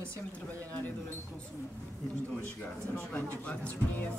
Eu sempre trabalhei na área do grande consumo. Estão a chegar. 19 anos, quase, de.